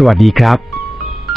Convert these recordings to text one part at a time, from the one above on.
สวัสดีครับ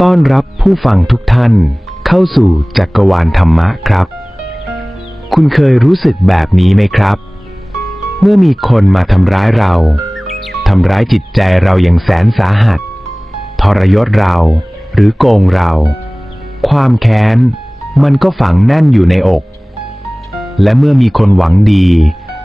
ต้อนรับผู้ฟังทุกท่านเข้าสู่จักรวาลธรรมะครับ คุณเคยรู้สึกแบบนี้ไหมครับ เมื่อมีคนมาทำร้ายเรา ทำร้ายจิตใจเราอย่างแสนสาหัส ทรยศเราหรือโกงเรา ความแค้นมันก็ฝังแน่นอยู่ในอก และเมื่อมีคนหวังดี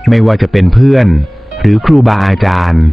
ไม่ว่าจะเป็นเพื่อน หรือครูบาอาจารย์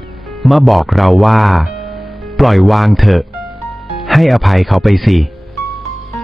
มาบอกเราว่า ปล่อยวางเถอะ ให้อภัยเขาไปสิ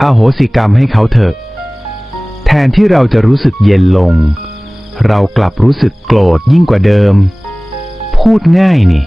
อโหสิกรรมให้เขาเถอะ แทนที่เราจะรู้สึกเย็นลง เรากลับรู้สึกโกรธยิ่งกว่าเดิม พูดง่ายนี่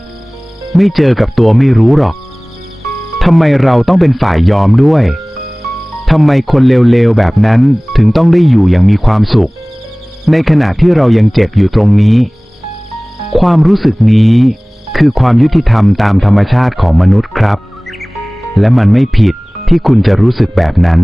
ไม่เจอกับตัวไม่รู้หรอกทำไมเราต้องเป็นฝ่ายยอมด้วยทำไมคนเลวๆแบบนั้นถึงต้องได้อยู่อย่างมีความสุข ในขณะที่เรายังเจ็บอยู่ตรงนี้ ความรู้สึกนี้ คือความยุติธรรมตามธรรมชาติของมนุษย์ครับ และมันไม่ผิดที่คุณจะรู้สึกแบบนั้น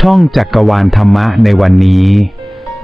ช่องจักกรวาลธรรมะในวันนี้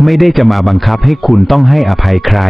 ไม่ได้จะมาบังคับให้คุณต้องให้อภัยใคร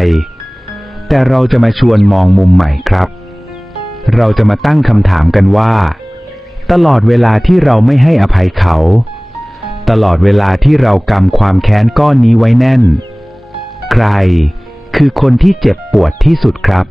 แต่เราจะมาชวนมองมุมใหม่ครับ เราจะมาตั้งคำถามกันว่า ตลอดเวลาที่เราไม่ให้อภัยเขา ตลอดเวลาที่เรากำความแค้นก้อนนี้ไว้แน่น ใครคือคนที่เจ็บปวดที่สุดครับ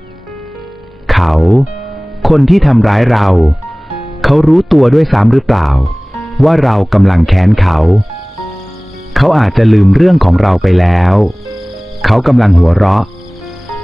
เขา คนที่ทำร้ายเรา เขารู้ตัวด้วยซ้ำหรือเปล่า ว่าเรากำลังแค้นเขา เขาอาจจะลืมเรื่องของเราไปแล้ว เขากำลังหัวเราะ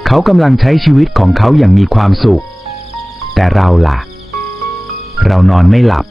เขากำลังใช้ชีวิตของเขาอย่างมีความสุข แต่เราล่ะ เรานอนไม่หลับ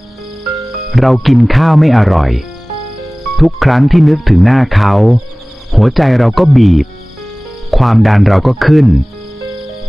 เรากินข้าวไม่อร่อย ทุกครั้งที่นึกถึงหน้าเขา หัวใจเราก็บีบ ความดันเราก็ขึ้น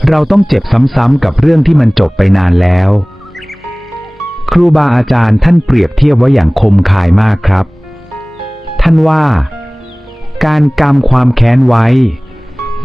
เราต้องเจ็บซ้ำๆกับเรื่องที่มันจบไปนานแล้ว ครูบาอาจารย์ท่านเปรียบเทียบไว้อย่างคมคายมากครับ ท่านว่า การกำความแค้นไว้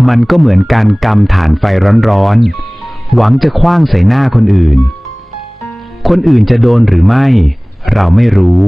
มันก็เหมือนการกำฐานไฟร้อนๆ หวังจะคว้างใส่หน้าคนอื่น คนอื่นจะโดนหรือไม่ เราไม่รู้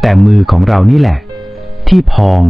แต่มือของเรานี่แหละ ที่พอง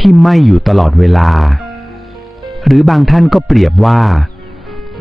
ที่ไม่อยู่ตลอดเวลา หรือบางท่านก็เปรียบว่า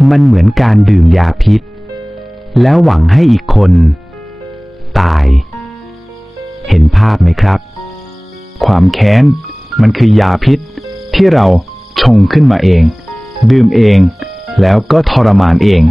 มันเหมือนการดื่มยาพิษ แล้วหวังให้อีกคน ตาย เห็นภาพไหมครับ ความแค้นมันคือยาพิษที่เราชงขึ้นมาเอง ดื่มเอง แล้วก็ทรมานเอง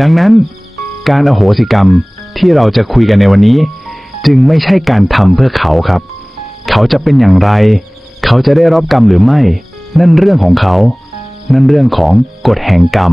ดังนั้น การอโหสิกรรมที่เราจะคุยกันในวันนี้ จึงไม่ใช่การทำเพื่อเขาครับ เขาจะเป็นอย่างไร เขาจะได้รับกรรมหรือไม่ นั่นเรื่องของเขา นั่นเรื่องของกฎแห่งกรรม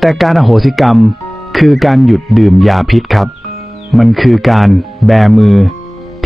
แต่การอโหสิกรรมคือการหยุดดื่มยาพิษครับ มันคือการแบมือ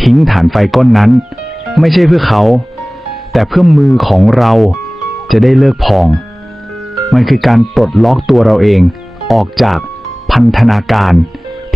ทิ้งฐานไฟก้นนั้น ไม่ใช่เพื่อเขา แต่เพื่อมือของเราจะได้เลิกพอง มันคือการปลดล็อกตัวเราเองออกจากพันธนาการ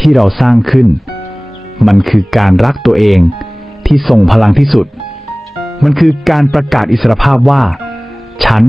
ที่เราสร้างขึ้น มันคือการรักตัวเองที่ทรงพลังที่สุด มันคือการประกาศอิสรภาพว่า ฉัน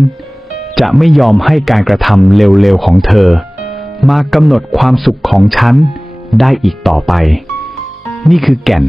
จะไม่ยอมให้การกระทำเร็วๆของเธอ มากำหนดความสุขของฉันได้อีกต่อไป นี่คือแก่น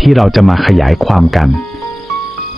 ที่เราจะมาขยายความกัน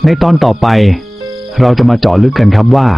ในตอนต่อไป เราจะมาเจาะลึกกันครับว่า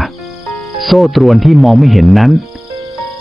โซ่ตรวนที่มองไม่เห็นนั้น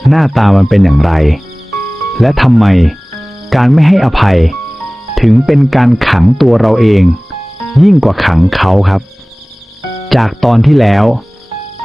หน้าตามันเป็นอย่างไร และทำไมการไม่ให้อภัย ถึงเป็นการขังตัวเราเอง ยิ่งกว่าขังเขาครับ จากตอนที่แล้ว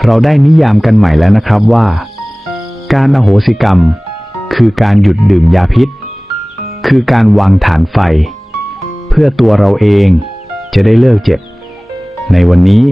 เราได้นิยามกันใหม่แล้วนะครับว่า การอโหสิกรรม คือการหยุดดื่มยาพิษ คือการวางฐานไฟ เพื่อตัวเราเองจะได้เลิกเจ็บ ในวันนี้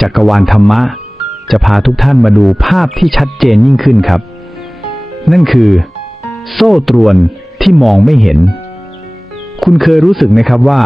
จักรวาลธรรมะจะพาทุกท่านมาดูภาพที่ชัดเจนยิ่งขึ้นครับ นั่นคือ โซ่ตรวนที่มองไม่เห็น คุณเคยรู้สึกไหมครับว่า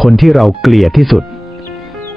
คนที่เราเกลียดที่สุด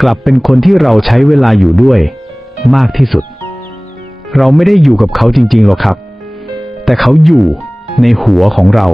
กลับเป็นคนที่เราใช้เวลาอยู่ด้วย มากที่สุด เราไม่ได้อยู่กับเขาจริงๆหรอกครับ แต่เขาอยู่ในหัวของเรา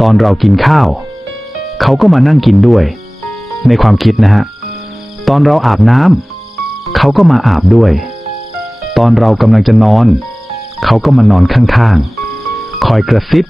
ตอนเรากินข้าว เขาก็มานั่งกินด้วย ในความคิดนะฮะ ตอนเราอาบน้ำเขาก็มาอาบด้วย ตอนเรากำลังจะนอน เขาก็มานอนข้างๆ คอยกระซิบ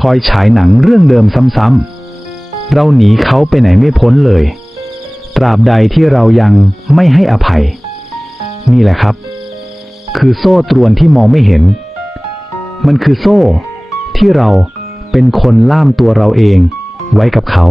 คอยฉายหนังเรื่องเดิมซ้ำๆ เราหนีเขาไปไหนไม่พ้นเลย ตราบใดที่เรายังไม่ให้อภัย นี่แหละครับ คือโซ่ตรวนที่มองไม่เห็น มันคือโซ่ที่เราเป็นคนล่ามตัวเราเองไว้กับเขา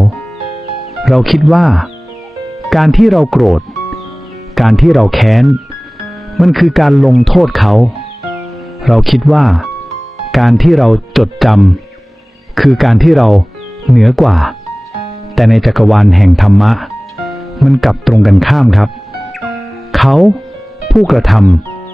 เราคิดว่า การที่เราโกรธ การที่เราแค้น มันคือการลงโทษเขา เราคิดว่า การที่เราจดจำคือการที่เราเหนือกว่า แต่ในจักรวาลแห่งธรรมะ มันกลับตรงกันข้ามครับ เขาผู้กระท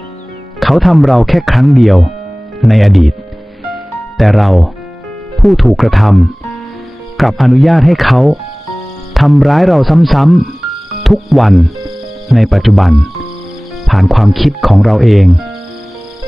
ำเขาทำเราแค่ครั้งเดียวในอดีต แต่เราผู้ถูกกระทำกลับอนุญาตให้เขาทำร้ายเราซ้ำๆทุกวันในปัจจุบัน ผ่านความคิดของเราเอง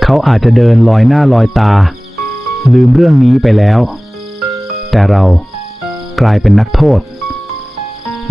เขาอาจจะเดินลอยหน้าลอยตา ลืมเรื่องนี้ไปแล้ว แต่เรา กลายเป็นนักโทษ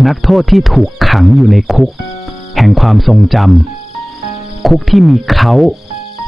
นักโทษที่ถูกขังอยู่ในคุก แห่งความทรงจำคุกที่มีเขา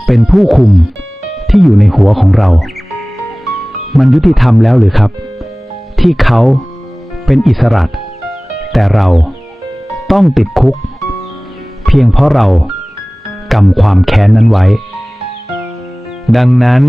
เป็นผู้คุมที่อยู่ในหัวของเรา มันยุติธรรมแล้วหรือครับ ที่เขาเป็นอิสระแต่เราต้องติดคุก เพียงเพราะเรากำความแค้นนั้นไว้ ดังนั้น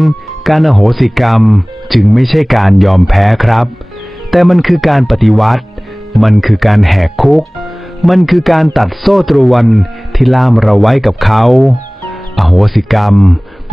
การอโหสิกรรมจึงไม่ใช่การยอมแพ้ครับ แต่มันคือการปฏิวัติ มันคือการแหกคุก มันคือการตัดโซ่ตรวนที่ล่ามเราไว้กับเขา อโหสิกรรม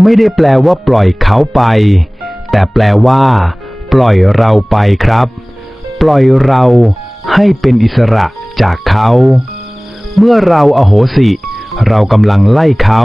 ไม่ได้แปลว่าปล่อยเขาไป แต่แปลว่า ปล่อยเราไปครับ ปล่อยเราให้เป็นอิสระจากเขา เมื่อเราอโหสิ เรากำลังไล่เขา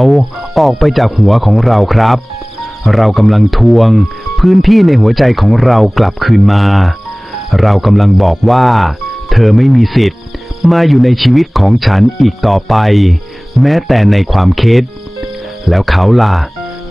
ออกไปจากหัวของเราครับ เรากำลังทวงพื้นที่ในหัวใจของเรากลับคืนมา เรากำลังบอกว่า เธอไม่มีสิทธิ์ มาอยู่ในชีวิตของฉันอีกต่อไป แม้แต่ในความคิด แล้วเขาล่ะ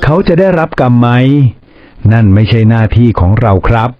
เขาจะได้รับกรรมไหม นั่นไม่ใช่หน้าที่ของเราครับ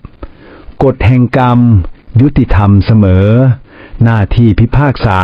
กฎแห่งกรรม ยุติธรรมเสมอ หน้าที่พิพากษา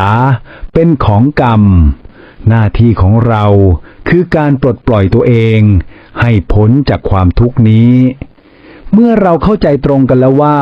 เป็นของกรรม หน้าที่ของเราคือการปลดปล่อยตัวเอง ให้พ้นจากความทุกข์นี้ เมื่อเราเข้าใจตรงกันแล้วว่า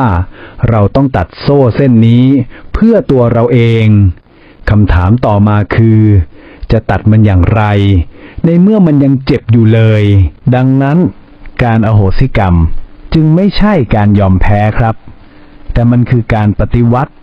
เราต้องตัดโซ่เส้นนี้เพื่อตัวเราเองคำถามต่อมาคือ จะตัดมันอย่างไร ในเมื่อมันยังเจ็บอยู่เลย ดังนั้น การอโหสิกรรมจึงไม่ใช่การยอมแพ้ครับ แต่มันคือการปฏิวัติ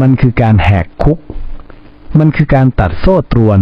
มันคือการแหกคุก มันคือการตัดโซ่ตรวน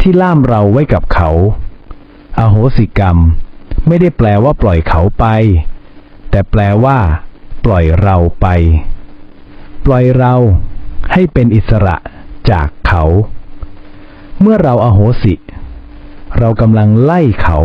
ที่ล่ามเราไว้กับเขา อโหสิกรรม ไม่ได้แปลว่าปล่อยเขาไป แต่แปลว่า ปล่อยเราไป ปล่อยเราให้เป็นอิสระจากเขา เมื่อเราอาโหสิ เรากำลังไล่เขา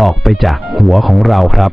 ออกไปจากหัวของเราครับ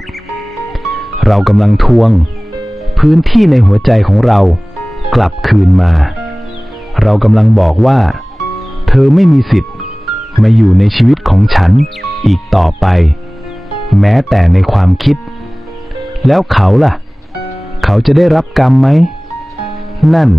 เรากำลังทวง พื้นที่ในหัวใจของเรากลับคืนมา เรากำลังบอกว่า เธอไม่มีสิทธิ์มาอยู่ในชีวิตของฉันอีกต่อไป แม้แต่ในความคิด แล้วเขาล่ะ เขาจะได้รับกรรมไหม นั่น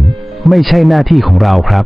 ไม่ใช่หน้าที่ของเราครับ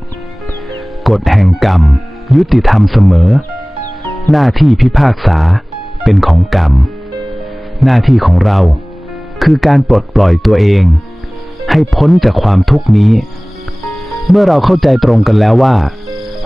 กฎแห่งกรรม ยุติธรรมเสมอ หน้าที่พิพากษาเป็นของกรรม หน้าที่ของเราคือการปลดปล่อยตัวเอง ให้พ้นจากความทุกนี้ เมื่อเราเข้าใจตรงกันแล้วว่า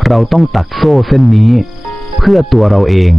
เราต้องตัดโซ่เส้นนี้ เพื่อตัวเราเอง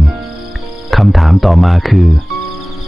คำถามต่อมาคือ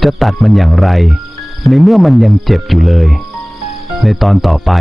จะตัดมันอย่างไร ในเมื่อมันยังเจ็บอยู่เลย ในตอนต่อไป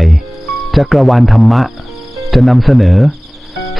จักรวาลธรรมะ จะนำเสนอ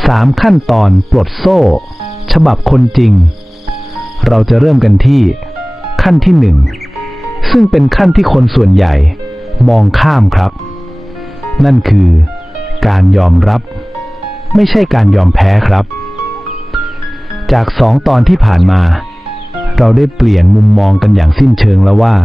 สามขั้นตอนปลดโซ่ ฉบับคนจริง เราจะเริ่มกันที่ขั้นที่หนึ่งซึ่งเป็นขั้นที่คนส่วนใหญ่มองข้ามครับ นั่นคือการยอมรับ ไม่ใช่การยอมแพ้ครับ จากสองตอนที่ผ่านมา เราได้เปลี่ยนมุมมองกันอย่างสิ้นเชิงแล้วว่า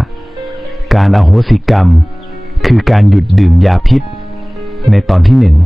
การอโหสิกรรม คือการหยุดดื่มยาพิษ ในตอนที่หนึ่ง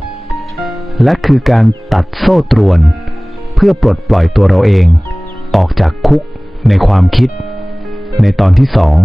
และคือการตัดโซ่ตรวน เพื่อปลดปล่อยตัวเราเอง ออกจากคุกในความคิด ในตอนที่สอง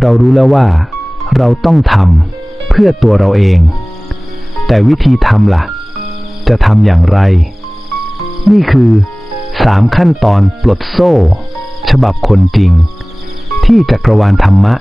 เรารู้แล้วว่า เราต้องทำเพื่อตัวเราเอง แต่วิธีทำล่ะ จะทำอย่างไร นี่คือสามขั้นตอนปลดโซ่ ฉบับคนจริง ที่จักรวาลธรรมะ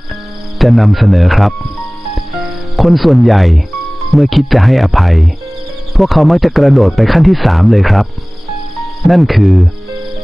จะนำเสนอครับ คนส่วนใหญ่เมื่อคิดจะให้อภัย พวกเขามักจะกระโดดไปขั้นที่สามเลยครับ นั่นคือ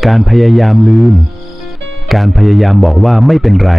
การพยายามลืม การพยายามบอกว่าไม่เป็นไร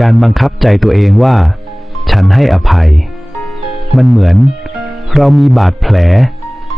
การบังคับใจตัวเองว่า ฉันให้อภัย มันเหมือน เรามีบาดแผล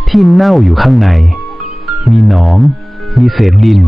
ที่เน่าอยู่ข้างใน มีหนอง มีเศษดิน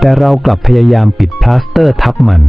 แต่เรากลับพยายามปิดพลาสเตอร์ทับมัน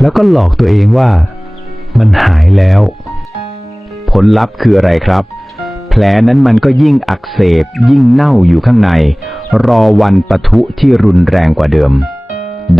แล้วก็หลอกตัวเองว่า มันหายแล้ว ผลลัพธ์คืออะไรครับ แผลนั้นมันก็ยิ่งอักเสบ ยิ่งเน่าอยู่ข้างใน รอวันปะทุที่รุนแรงกว่าเดิม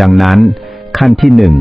ดังนั้น ขั้นที่หนึ่ง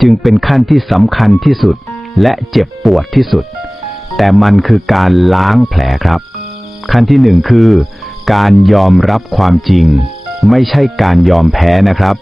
จึงเป็นขั้นที่สำคัญที่สุด และเจ็บปวดที่สุด แต่มันคือการล้างแผลครับ ขั้นที่หนึ่งคือ การยอมรับความจริง ไม่ใช่การยอมแพ้นะครับ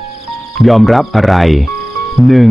ยอมรับอะไรหนึ่ง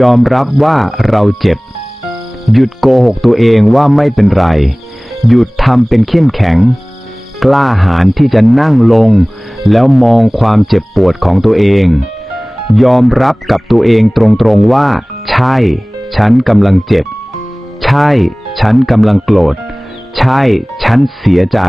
ยอมรับว่าเราเจ็บ หยุดโกหกตัวเองว่าไม่เป็นไร หยุดทำเป็นเข้มแข็ง กล้าหาญที่จะนั่งลง แล้วมองความเจ็บปวดของตัวเอง ยอมรับกับตัวเองตรงๆว่า ใช่ ฉันกำลังเจ็บ ใช่ ฉันกำลังโกรธ ใช่ ฉันเสียใจ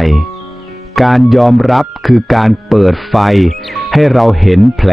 การยอมรับคือการเปิดไฟให้เราเห็นแผล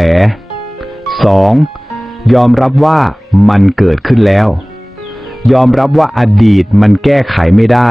2. ยอมรับว่ามันเกิดขึ้นแล้ว ยอมรับว่าอดีตมันแก้ไขไม่ได้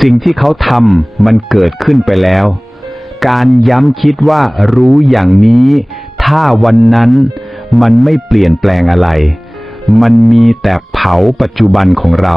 สิ่งที่เขาทำมันเกิดขึ้นไปแล้ว การย้ำคิดว่ารู้อย่างนี้ ถ้าวันนั้นมันไม่เปลี่ยนแปลงอะไร มันมีแต่เผาปัจจุบันของเรา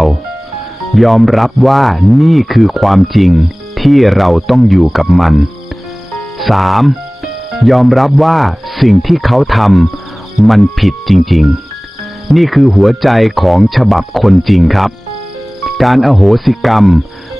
ยอมรับว่านี่คือความจริง ที่เราต้องอยู่กับมัน 3. ยอมรับว่าสิ่งที่เขาทำมันผิดจริง ๆ นี่คือหัวใจของฉบับคนจริงครับ การอโหสิกรรม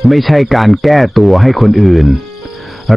ไม่ใช่การแก้ตัวให้คนอื่น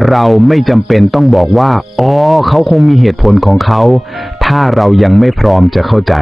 เราไม่จำเป็นต้องบอกว่า อ๋อ เขาคงมีเหตุผลของเขา ถ้าเรายังไม่พร้อมจะเข้าใจ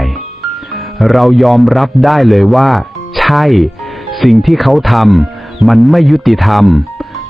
เรายอมรับได้เลยว่า ใช่ สิ่งที่เขาทำมันไม่ยุติธรรม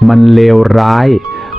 มันเลวร้าย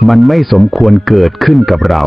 มันไม่สมควรเกิดขึ้นกับเรา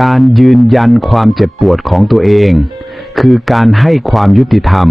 การยืนยันความเจ็บปวดของตัวเอง คือการให้ความยุติธรรม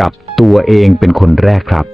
กับตัวเองเป็นคนแรกครับ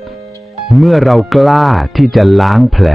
เมื่อเรากล้าที่จะล้างแผล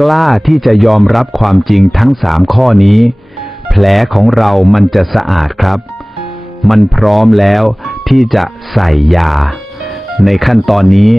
กล้าที่จะยอมรับความจริงทั้งสามข้อนี้ แผลของเรามันจะสะอาดครับ มันพร้อมแล้วที่จะใส่ยา ในขั้นตอนนี้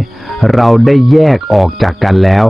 เราได้แยกออกจากกันแล้ว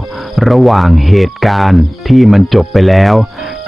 ระหว่างเหตุการณ์ที่มันจบไปแล้ว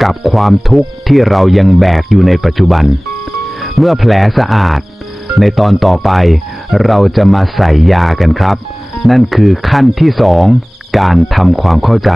กับความทุกข์ที่เรายังแบกอยู่ในปัจจุบัน เมื่อแผลสะอาด ในตอนต่อไป เราจะมาใส่ยากันครับ นั่นคือขั้นที่สองการทำความเข้าใจ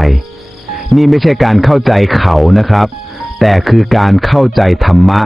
นี่ไม่ใช่การเข้าใจเขานะครับ แต่คือการเข้าใจธรรมะ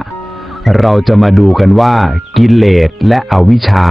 เราจะมาดูกันว่ากิเลสและอวิชชา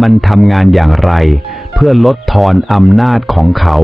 มันทำงานอย่างไร เพื่อลดทอนอำนาจของเขา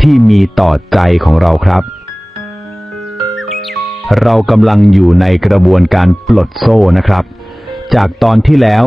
ที่มีต่อใจของเราครับ เรากำลังอยู่ในกระบวนการปลดโซ่นะครับ จากตอนที่แล้ว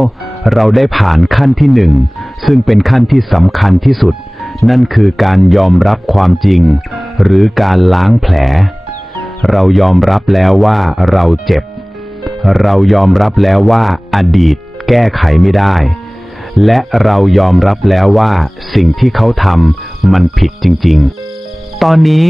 เราได้ผ่านขั้นที่หนึ่งซึ่งเป็นขั้นที่สำคัญที่สุด นั่นคือการยอมรับความจริง หรือการล้างแผล เรายอมรับแล้วว่าเราเจ็บ เรายอมรับแล้วว่าอดีตแก้ไขไม่ได้ และเรายอมรับแล้วว่าสิ่งที่เขาทำมันผิดจริงๆ ตอนนี้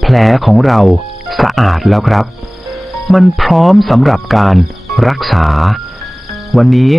แผลของเราสะอาดแล้วครับ มันพร้อมสำหรับการรักษา วันนี้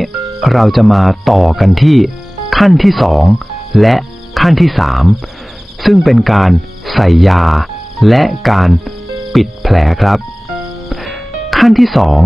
เราจะมาต่อกันที่ขั้นที่สองและขั้นที่สามซึ่งเป็นการใส่ยาและการปิดแผลครับ ขั้นที่สอง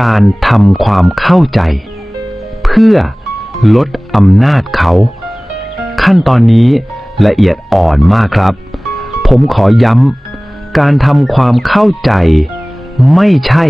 การทำความเข้าใจ เพื่อลดอำนาจเขา ขั้นตอนนี้ละเอียดอ่อนมากครับ ผมขอย้ำการทำความเข้าใจ ไม่ใช่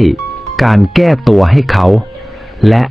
การแก้ตัวให้เขา และ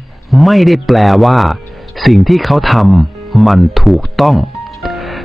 ไม่ได้แปลว่า สิ่งที่เขาทำมันถูกต้อง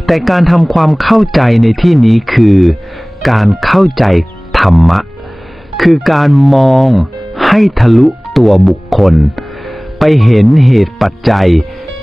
แต่การทำความเข้าใจในที่นี้คือ การเข้าใจธรรมะ คือการมองให้ทะลุตัวบุคคล ไปเห็นเหตุปัจจัย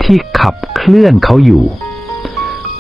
ที่ขับเคลื่อนเขาอยู่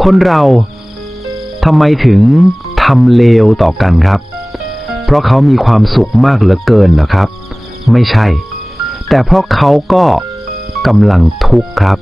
คนเราทำไมถึงทำเลวต่อกันครับ เพราะเขามีความสุขมากเหลือเกินนะครับ ไม่ใช่ แต่เพราะเขาก็กำลังทุกข์ครับ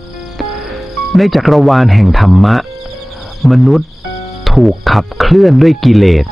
ในจักรวาลแห่งธรรมะ มนุษย์ถูกขับเคลื่อนด้วยกิเลส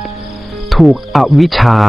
ถูกอวิชชา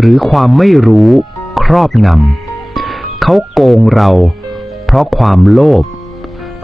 หรือความไม่รู้ครอบงำเขาโกงเรา เพราะความโลภ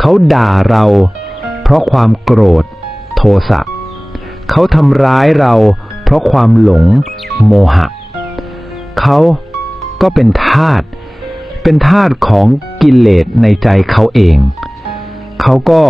เขาด่าเรา เพราะความโกรธ โทสะเขาทำร้ายเรา เพราะความหลงโมหะ เขาก็เป็นทาสเป็นทาสของกิเลสในใจเขาเอง เขาก็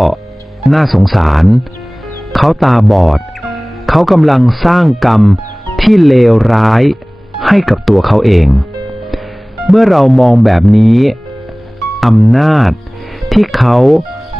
น่าสงสาร เขาตาบอด เขากำลังสร้างกรรมที่เลวร้าย ให้กับตัวเขาเอง เมื่อเรามองแบบนี้อำนาจที่เขา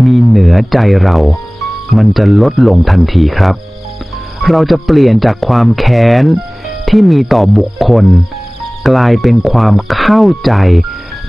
มีเหนือใจเรา มันจะลดลงทันทีครับ เราจะเปลี่ยนจากความแค้นที่มีต่อบุคคล กลายเป็นความเข้าใจ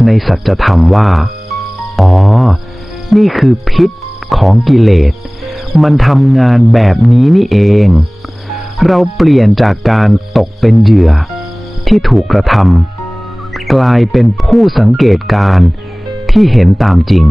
ในสัจธรรมว่า อ๋อ นี่คือพิษของกิเลส มันทำงานแบบนี้นี่เอง เราเปลี่ยนจากการตกเป็นเหยื่อ ที่ถูกกระทำกลายเป็นผู้สังเกตการที่เห็นตามจริง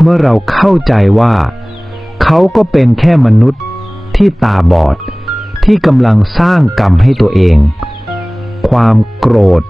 เมื่อเราเข้าใจว่า เขาก็เป็นแค่มนุษย์ที่ตาบอด ที่กำลังสร้างกรรมให้ตัวเอง ความโกรธ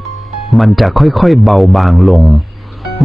มันจะค่อยๆเบาบางลง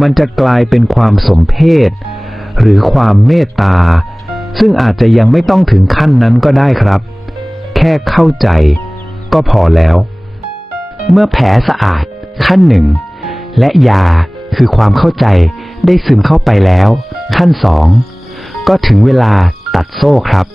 มันจะกลายเป็นความสมเพศ หรือความเมตตา ซึ่งอาจจะยังไม่ต้องถึงขั้นนั้นก็ได้ครับ แค่เข้าใจก็พอแล้ว เมื่อแผลสะอาดขั้นหนึ่ง และยาคือความเข้าใจได้ซึมเข้าไปแล้ว ขั้นสองก็ถึงเวลาตัดโซ่ครับ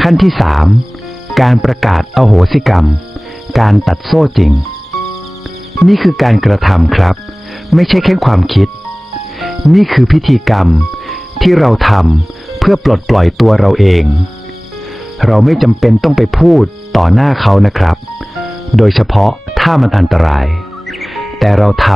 ขั้นที่สามการประกาศอโหสิกรรม การตัดโซ่จริง นี่คือการกระทำครับ ไม่ใช่แค่ความคิด นี่คือพิธีกรรมที่เราทำเพื่อปลดปล่อยตัวเราเอง เราไม่จำเป็นต้องไปพูดต่อหน้าเขานะครับ โดยเฉพาะถ้ามันอันตราย แต่เราท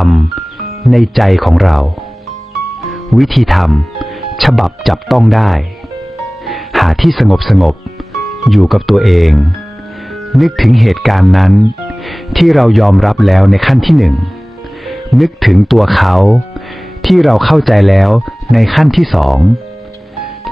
ำในใจของเรา วิธีทำฉบับจับต้องได้ หาที่สงบสงบอยู่กับตัวเอง นึกถึงเหตุการณ์นั้น ที่เรายอมรับแล้วในขั้นที่หนึ่งนึกถึงตัวเขา ที่เราเข้าใจแล้วในขั้นที่สอง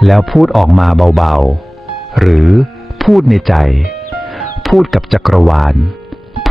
แล้วพูดออกมาเบาๆ หรือพูดในใจ พูดกับจักรวาล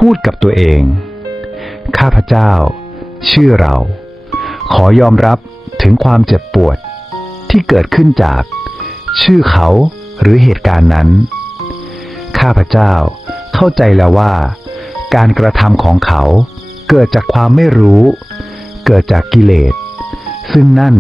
พูดกับตัวเอง ข้าพเจ้า ชื่อเรา ขอยอมรับถึงความเจ็บปวดที่เกิดขึ้นจาก ชื่อเขาหรือเหตุการณ์นั้น ข้าพเจ้าเข้าใจแล้วว่า การกระทำของเขาเกิดจากความไม่รู้ เกิดจากกิเลส ซึ่งนั่น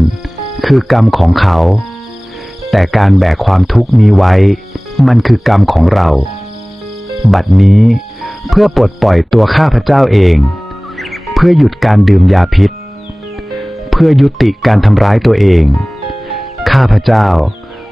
คือกรรมของเขา แต่การแบกความทุกข์นี้ไว้ มันคือกรรมของเรา บัดนี้ เพื่อปลดปล่อยตัวข้าพเจ้าเอง เพื่อหยุดการดื่มยาพิษ เพื่อยุติการทำร้ายตัวเอง ข้าพเจ้า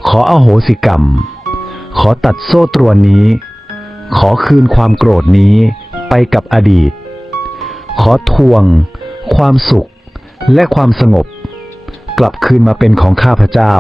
ขออโหสิกรรม ขอตัดโซ่ตรวนนี้ ขอคืนความโกรธนี้ไปกับอดีต ขอทวง ความสุขและความสงบ กลับคืนมาเป็นของข้าพเจ้า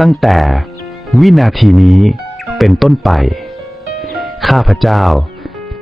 ตั้งแต่วินาทีนี้เป็นต้นไป ข้าพเจ้า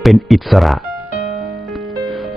เป็นอิสระ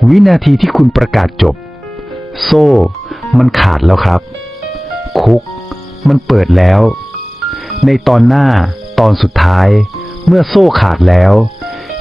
วินาทีที่คุณประกาศจบ โซ่ มันขาดแล้วครับ คุก มันเปิดแล้ว ในตอนหน้าตอนสุดท้าย เมื่อโซ่ขาดแล้ว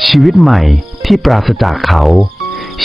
ชีวิตใหม่ที่ปราศจากเขา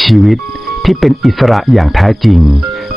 ชีวิตที่เป็นอิสระอย่างแท้จริง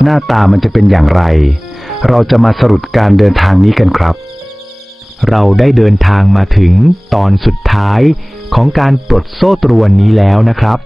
หน้าตามันจะเป็นอย่างไร เราจะมาสรุปการเดินทางนี้กันครับ เราได้เดินทางมาถึงตอนสุดท้ายของการปลดโซ่ตรวนนี้แล้วนะครับ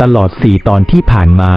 ตลอดสี่ตอนที่ผ่านมา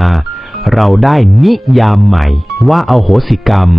เราได้นิยามใหม่ว่าเอาโหสิกรรม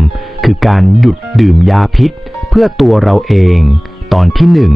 คือการหยุดดื่มยาพิษ เพื่อตัวเราเองตอนที่หนึ่ง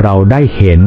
เราได้เห็น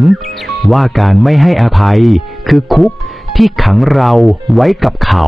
ว่าการไม่ให้อภัยคือคุกที่ขังเราไว้กับเขา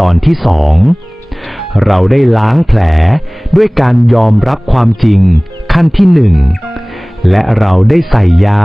ตอนที่สอง เราได้ล้างแผลด้วยการยอมรับความจริง ขั้นที่หนึ่งและเราได้ใส่ยา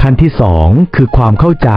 ขั้นที่สองคือความเข้าใจ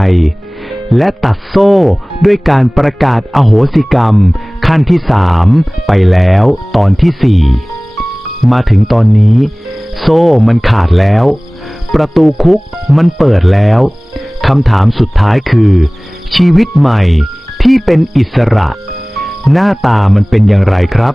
และตัดโซ่ด้วยการประกาศอโหสิกรรม ขั้นที่สามไปแล้วตอนที่สี่มาถึงตอนนี้ โซ่มันขาดแล้ว ประตูคุกมันเปิดแล้วคำถามสุดท้ายคือ ชีวิตใหม่ที่เป็นอิสระ หน้าตามันเป็นอย่างไรครับ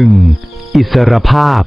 1. อิสรภาพ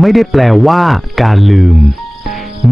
ไม่ได้แปลว่าการลืม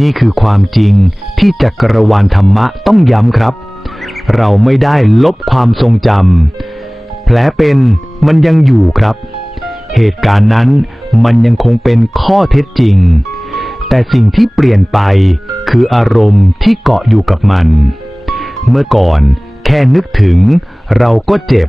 นี่คือความจริงที่จักรวาลธรรมะต้องย้ำครับ เราไม่ได้ลบความทรงจำแผลเป็นมันยังอยู่ครับ เหตุการณ์นั้นมันยังคงเป็นข้อเท็จจริง แต่สิ่งที่เปลี่ยนไปคืออารมณ์ที่เกาะอยู่กับมัน เมื่อก่อนแค่นึกถึงเราก็เจ็บ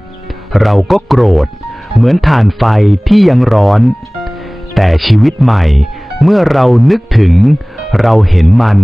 เราก็โกรธ เหมือนถ่านไฟที่ยังร้อน แต่ชีวิตใหม่เมื่อเรานึกถึง เราเห็นมัน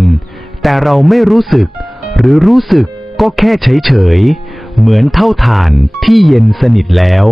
แต่เราไม่รู้สึก หรือรู้สึกก็แค่เฉยๆ เหมือนเท่าฐานที่เย็นสนิทแล้ว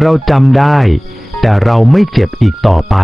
เราจำได้ แต่เราไม่เจ็บอีกต่อไป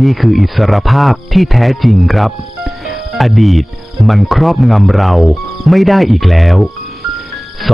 นี่คืออิสรภาพที่แท้จริงครับ อดีตมันครอบงำเราไม่ได้อีกแล้ว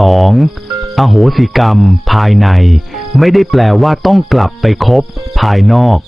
2. อโหสิกรรมภายใน ไม่ได้แปลว่าต้องกลับไปคบภายนอก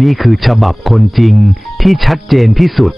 นี่คือฉบับคนจริงที่ชัดเจนที่สุด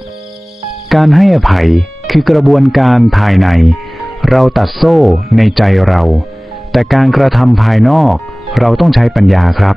การให้อภัยคือกระบวนการภายใน เราตัดโซ่ในใจเรา แต่การกระทำภายนอกเราต้องใช้ปัญญาครับ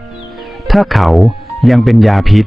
ถ้าเขายังเป็นยาพิษ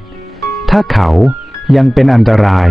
ถ้าเขายังเป็นอันตราย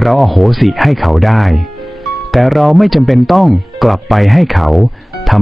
เราอโหสิให้เขาได้ แต่เราไม่จำเป็นต้องกลับไปให้เขา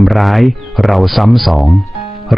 ำร้ายเราซ้ำสอง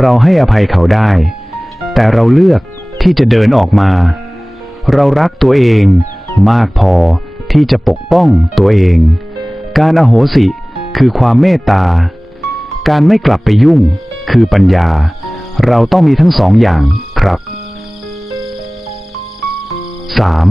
เราให้อภัยเขาได้ แต่เราเลือกที่จะเดินออกมา เรารักตัวเองมากพอที่จะปกป้องตัวเอง การอโหสิคือความเมตตา การไม่กลับไปยุ่งคือปัญญา เราต้องมีทั้งสองอย่างครับ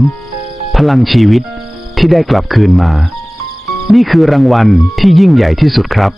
3. พลังชีวิตที่ได้กลับคืนมา นี่คือรางวัลที่ยิ่งใหญ่ที่สุดครับ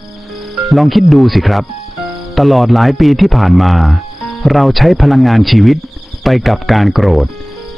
ลองคิดดูสิครับ ตลอดหลายปีที่ผ่านมา เราใช้พลังงานชีวิตไปกับการโกรธ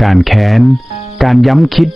การแค้น การย้ำคิด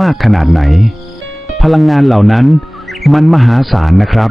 มากขนาดไหน พลังงานเหล่านั้นมันมหาศาลนะครับ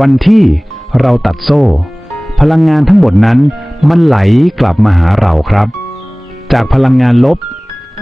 วันที่เราตัดโซ่ พลังงานทั้งหมดนั้นมันไหลกลับมาหาเราครับ จากพลังงานลบ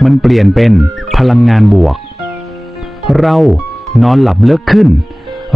มันเปลี่ยนเป็นพลังงานบวก เรานอนหลับเลิกขึ้น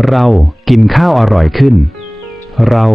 เรากินข้าวอร่อยขึ้น เรา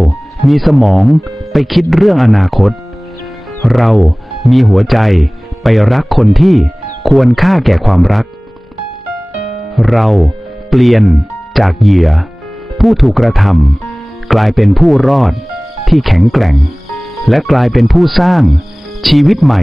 มีสมองไปคิดเรื่องอนาคต เรามีหัวใจไปรักคนที่ควรค่าแก่ความรัก เราเปลี่ยนจากเหยื่อ ผู้ถูกกระทำกลายเป็นผู้รอดที่แข็งแกร่ง และกลายเป็นผู้สร้างชีวิตใหม่